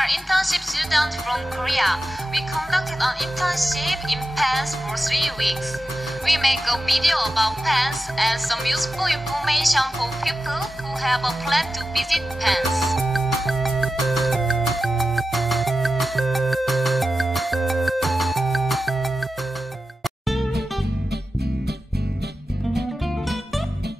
are internship students from Korea. We conducted an internship in PENS for three weeks. We make a video about PENS and some useful information for people who have a plan to visit PENS.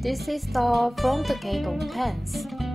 This is the front gate of PENS.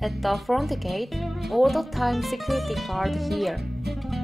At the front gate, all the time security guard here,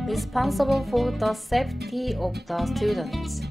responsible for the safety of the students.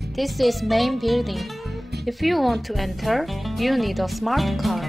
This is main building. If you want to enter, you need a smart card.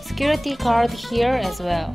Security card here as well.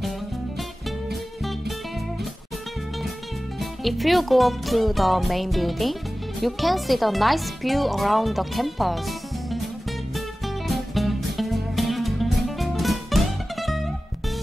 If you go up to the main building, you can see the nice view around the campus.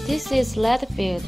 This is lead field.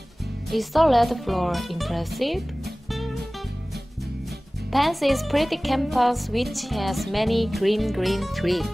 Is the lead floor impressive? PENS is pretty campus which has many green green trees.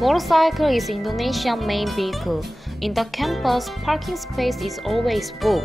Motorcycle is Indonesian main vehicle. In the campus, parking space is always full.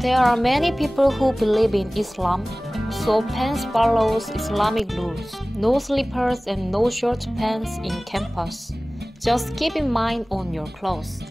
There are many people who believe in Islam, so PENS follows Islamic rules. No slippers and no short pants in campus. Just keep in mind on your clothes.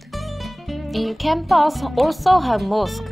In campus also have mosque.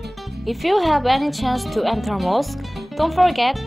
If you have any chance to enter mosque, don't forget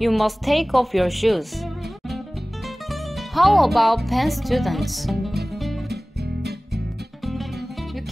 you must take off your shoes. How about PENS students?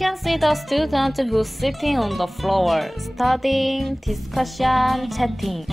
Can see the student who's sitting on the floor, studying, discussion, chatting.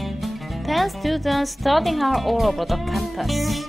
PENS students studying are all over the campus.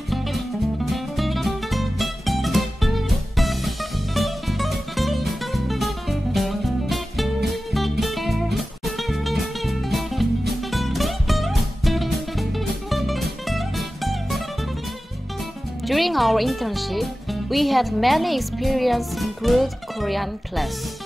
During our internship, we had many experiences include Korean class.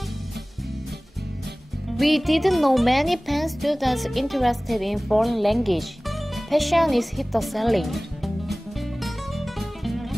We didn't know many PAN students interested in foreign language. Passion is hit the selling.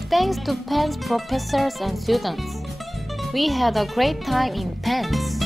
Thanks to PENS professors and students, we had a great time in PENS.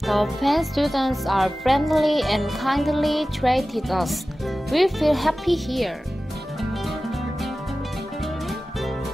The PAN students are friendly and kindly treated us. We feel happy here.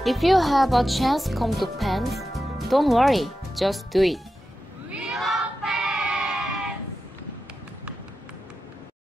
If you have a chance come to PENS, don't worry, just do it.